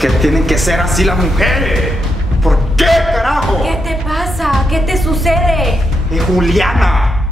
qué tienen que ser así las mujeres? ¿Por qué, carajo? ¿Qué te pasa? ¿Qué te sucede? Es Juliana,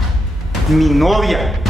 mi novia.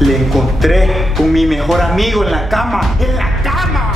Le encontré con mi mejor amigo en la cama. ¡En la cama!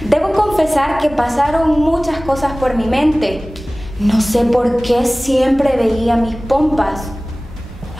Debo confesar que pasaron muchas cosas por mi mente. No sé por qué siempre veía mis pompas.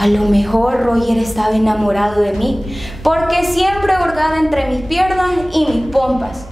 A lo mejor Roger estaba enamorado de mí, porque siempre hurgaba entre mis piernas y mis pompas.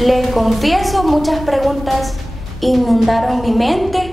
Le confieso, muchas preguntas inundaron mi mente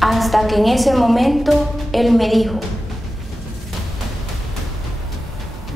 hasta que en ese momento él me dijo,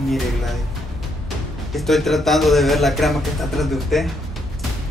Mire, Gladys. Estoy tratando de ver la crema que está atrás de usted.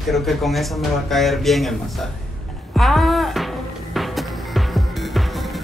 Creo que con eso me va a caer bien el masaje. ah,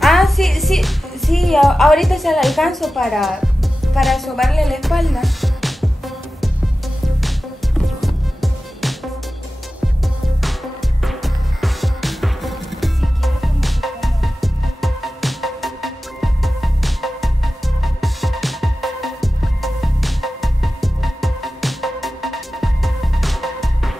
ah, sí, sí, sí, ahorita se la alcanzo para, para sobarle la espalda.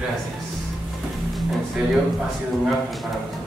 Gracias. En serio, ha sido un ángel para nosotros.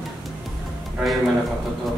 Roger me lo contó todo.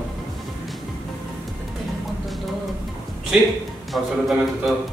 Te lo contó todo. Sí, absolutamente todo.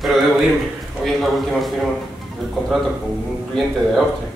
Pero debo irme. Hoy es la última firma del contrato con un cliente de Austria.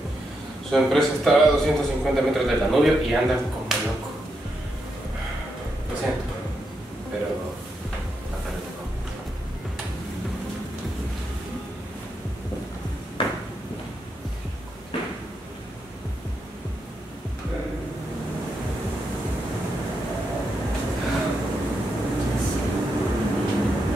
Su empresa está a 250 metros del Danubio y anda como loco. Lo siento, pero más tarde te conto.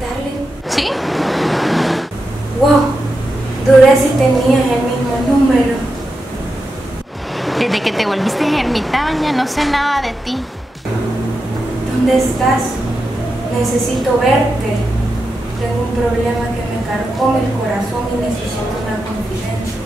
Darling, ¿Sí? wow, dudé si tenías el mismo número. Desde que te volviste ermitaña no sé nada de ti. ¿Dónde estás? Necesito verte. Tengo un problema que me carcome el corazón y necesito una confidencia.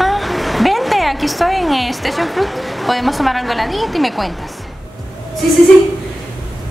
Ah, vente, aquí estoy en eh, Station Fruit. Podemos tomar algo heladito y me cuentas. Sí, sí, sí.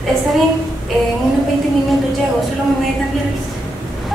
Está bien. En unos 20 minutos llego. Solo me voy a cambiar.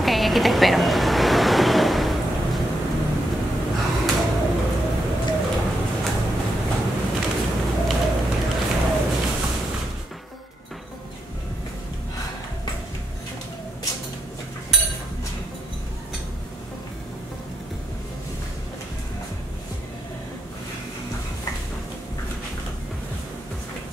Ok, aquí te espero.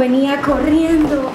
Venía corriendo.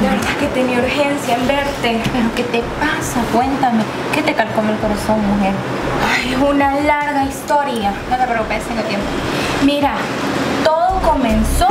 De verdad que tenía urgencia en verte. ¿Pero qué te pasa? Cuéntame. ¿Qué te calcome el corazón, mujer? Ay, una larga historia. No te preocupes, tengo tiempo. Mira, todo comenzó.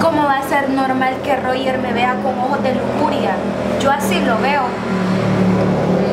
¿Cómo va a ser normal que Roger me vea con ojos de lujuria? Yo así lo veo.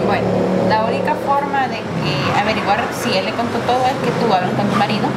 Bueno, la única forma de que averiguar si él le contó todo es que tú hables con tu marido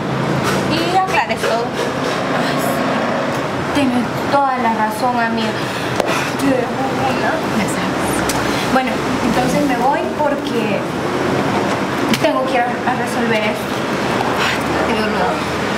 y aclares todo. Ay. Tienes toda la razón, amiga. Bueno, entonces me voy porque tengo que ir a resolver esto. Ay.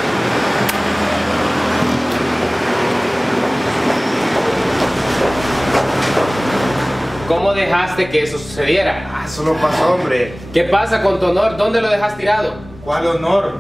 ¿Cómo dejaste que eso sucediera? Ah, eso no pasó, hombre. ¿Qué pasa con tu honor? ¿Dónde lo dejas tirado? ¿Cuál honor?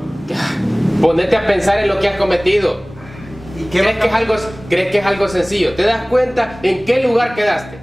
Ponete a pensar en lo que has cometido. ¿Y qué ¿Crees que, es algo, ¿Crees que es algo sencillo? ¿Te das cuenta en qué lugar quedaste?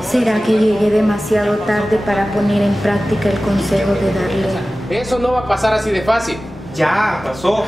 ¿Será que llegué demasiado tarde para poner en práctica el consejo de darle? Eso no va a pasar así de fácil. Ya, pasó.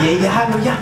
Y ahí déjalo ya.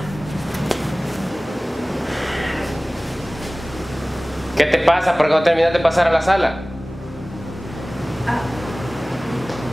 ¿Qué te pasa? ¿Por qué no terminas de pasar a la sala?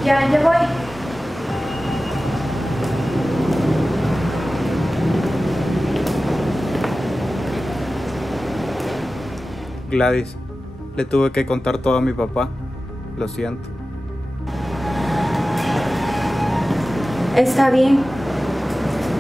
Ya, ya voy. Gladys, le tuve que contar todo a mi papá. Lo siento. Está bien.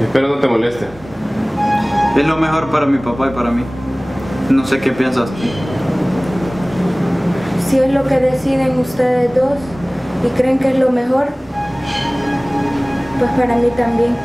Espero no te moleste. Es lo mejor para mi papá y para mí. No sé qué piensas. Si es lo que deciden ustedes dos y creen que es lo mejor, pues para mí también.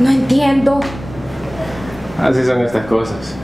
No entiendo. Así son estas cosas.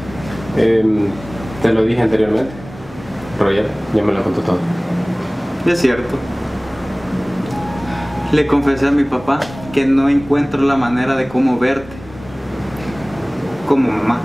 Em, te lo dije anteriormente. Roger, ya me lo contó todo. Es cierto. Le confesé a mi papá que no encuentro la manera de cómo verte como mamá.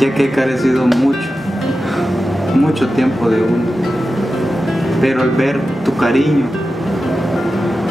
Ya que he carecido mucho, mucho tiempo de uno. Pero al ver tu cariño,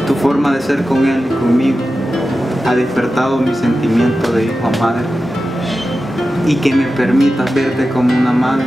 tu forma de ser con él y conmigo, ha despertado mi sentimiento de hijo a madre. Y que me permitas verte como una madre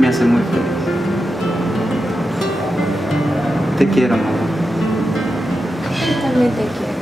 me hace muy feliz. Te quiero, mamá. Yo también te quiero.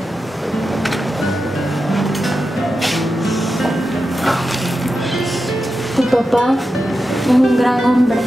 Tu papá es un gran hombre.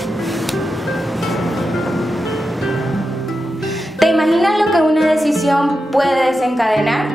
¿Te imaginas lo que una decisión puede desencadenar?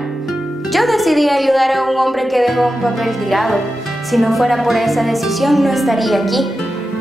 Yo decidí ayudar a un hombre que dejó un papel tirado. Si no fuera por esa decisión no estaría aquí.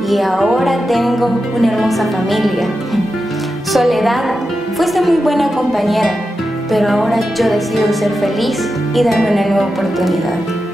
Y ahora tengo una hermosa familia. Soledad, fuiste muy buena compañera, pero ahora yo decido ser feliz y darme una nueva oportunidad.